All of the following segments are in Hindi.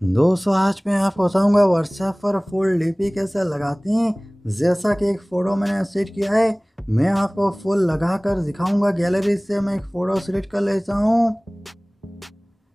दोस्तों, आज मैं आपको बताऊँगा व्हाट्सएप पर फुल डीपी कैसे लगाते हैं। जैसा कि एक फ़ोटो मैंने सेट किया है, मैं आपको फुल लगा कर दिखाऊँगा गैलरी से मैं एक फ़ोटो सेलेक्ट कर लेता हूँ।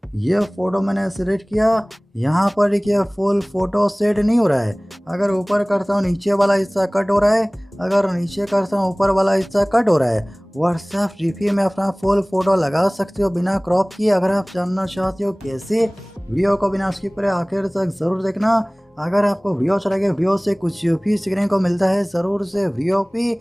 ये फ़ोटो मैंने सेलेक्ट किया। यहाँ पर देखिए फुल फ़ोटो सेट नहीं हो रहा है। अगर ऊपर करता हूँ, नीचे वाला हिस्सा कट हो रहा है। अगर नीचे करता हूँ, ऊपर वाला हिस्सा कट हो रहा है। व्हाट्सएप जी में अपना फुल फ़ोटो लगा सकते हो बिना क्रॉप किए। अगर आप जानना चाहते हो कैसे वीडियो को बिना स्किप करें आखिर तक ज़रूर देखना। अगर आपको वीडियो अच्छा लगे, वीडियो से कुछ भी सीखने को मिलता है, ज़रूर से वीडियो पे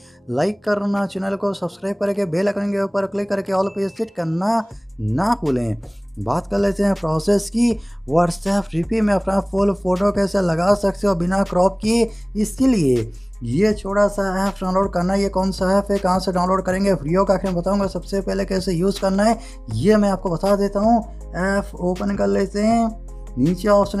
लाइक करना, चैनल को सब्सक्राइब करके बेल आइकन के ऊपर क्लिक करके ऑल पे सेट करना ना भूलें। बात कर लेते हैं प्रोसेस की। व्हाट्सएप रीपी में अपना फुल फ़ोटो कैसे लगा सकते हो बिना क्रॉप किए इसके लिए ये छोटा सा ऐप डाउनलोड करना है ये कौन सा ऐप है, कहाँ से डाउनलोड करेंगे वीडियो का आखिर बताऊँगा। सबसे पहले कैसे यूज़ करना है, ये मैं आपको बता देता हूँ। ऐप ओपन कर लेते हैं। नीचे ऑप्शन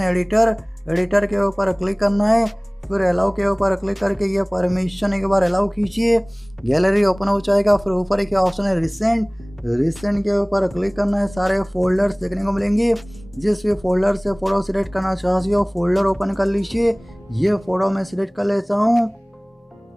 एडिटर एडिटर के ऊपर क्लिक करना है। फिर अलाउ के ऊपर क्लिक करके ये परमिशन एक बार अलाउ कीजिए। गैलरी ओपन हो जाएगा। फिर ऊपर एक ऑप्शन है रिसेंट रिसेंट के ऊपर क्लिक करना है। सारे फोल्डर्स देखने को मिलेंगे। जिस भी फोल्डर से फ़ोटो सिलेक्ट करना चाहती हो फोल्डर ओपन कर लीजिए। ये फ़ोटो मैं सिलेक्ट कर लेता हूँ।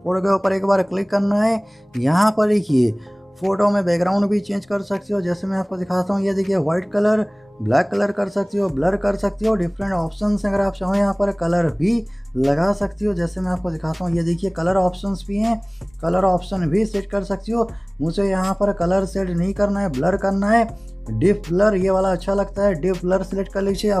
फ़ोटो के ऊपर एक बार क्लिक करना है। यहाँ पर देखिए फ़ोटो में बैकग्राउंड भी चेंज कर सकते हो। जैसे मैं आपको दिखाता हूँ, ये देखिए व्हाइट कलर ब्लैक कलर कर सकते हो ब्लर कर सकते हो। डिफरेंट ऑप्शन अगर आप चाहो यहाँ पर कलर भी लगा सकती हो, जैसे मैं आपको दिखाता हूँ। ये देखिए कलर ऑप्शंस भी हैं। कलर ऑप्शन भी सेट कर सकती हो। मुझे यहाँ पर कलर सेट नहीं करना है ब्लर करना है। डिप ब्लर ये वाला अच्छा लगता है। डिप ब्लर सेलेक्ट कर लीजिए या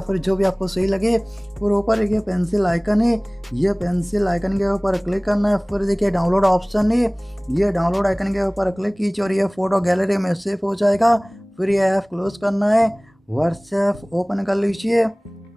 फिर जो भी आपको सही लगे। फिर ऊपर देखिए पेंसिल आइकन है। ये पेंसिल आइकन के ऊपर क्लिक करना है। फिर देखिए डाउनलोड ऑप्शन है। ये डाउनलोड आइकन के ऊपर क्लिक कीजिए और ये फ़ोटो गैलरी में सेव हो जाएगा। फिर ये ऐप क्लोज करना है। व्हाट्सएप ओपन कर लीजिए।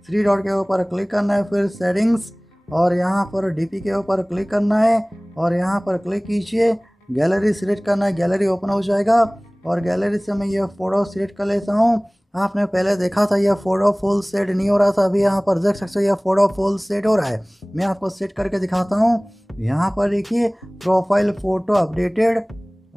थ्री डॉट के ऊपर क्लिक करना है। फिर सेटिंग्स और यहाँ पर डीपी के ऊपर क्लिक करना है और यहाँ पर क्लिक कीजिए। गैलरी सिलेक्ट करना है। गैलरी ओपन हो जाएगा। और गैलरी से मैं ये फ़ोटो सिलेक्ट कर लेता हूँ। आपने पहले देखा था यह फ़ोटो फुल सेट नहीं हो रहा था। अभी यहाँ पर देख सकते हो यह फ़ोटो फुल सेट हो रहा है। मैं आपको सेट करके दिखाता हूँ। यहाँ पर देखिए प्रोफ़ाइल फ़ोटो अपडेटेड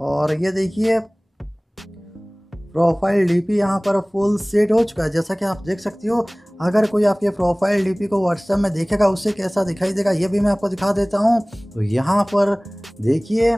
और ये देखिए प्रोफ़ाइल डीपी यहाँ पर फुल सेट हो चुका है। जैसा कि आप देख सकती हो, अगर कोई आपके प्रोफ़ाइल डीपी को व्हाट्सएप में देखेगा उससे कैसा दिखाई देगा, ये भी मैं आपको दिखा देता हूँ। तो यहाँ पर देखिए,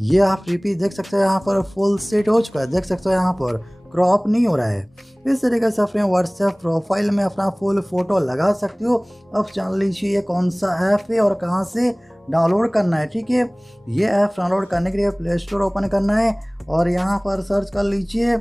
ये आप डीपी देख सकते हो, यहाँ पर फुल सेट हो चुका है। देख सकते हो यहाँ पर क्रॉप नहीं हो रहा है। इस तरीके से अपने व्हाट्सएप प्रोफ़ाइल में अपना फुल फ़ोटो लगा सकते हो। अब जान लीजिए ये कौन सा ऐप है और कहाँ से डाउनलोड करना है, ठीक है? ये ऐप डाउनलोड करने के लिए प्ले स्टोर ओपन करना है और यहाँ पर सर्च कर लीजिए,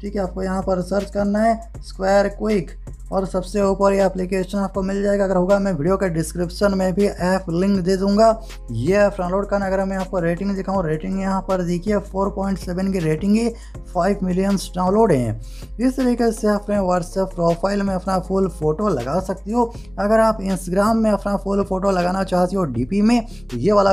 ठीक है? आपको यहाँ पर सर्च करना है स्क्वायर क्विक और सबसे ऊपर ये एप्लीकेशन आपको मिल जाएगा। अगर होगा, मैं वीडियो के डिस्क्रिप्शन में भी ऐप लिंक दे दूँगा। ये ऐप डाउनलोड करना। अगर मैं आपको रेटिंग दिखाऊँ रेटिंग यहाँ पर देखिए 4.7 की रेटिंग है। 5 मिलियंस डाउनलोड हैं। इस तरीके से आप अपने व्हाट्सएप प्रोफ़ाइल में अपना फुल फ़ोटो लगा सकती हो। अगर आप इंस्टाग्राम में अपना फुल फ़ोटो लगाना चाहती हो डीपी में, ये वाला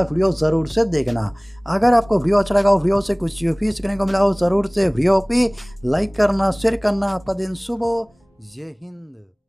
वीडियो ज़रूर से देखना। अगर आपको वीडियो अच्छा लगा हो वीडियो से कुछ भी सीखने को मिला हो, ज़रूर से वीडियो पे लाइक करना शेयर करना। आपका दिन शुभ हो। जय हिंद।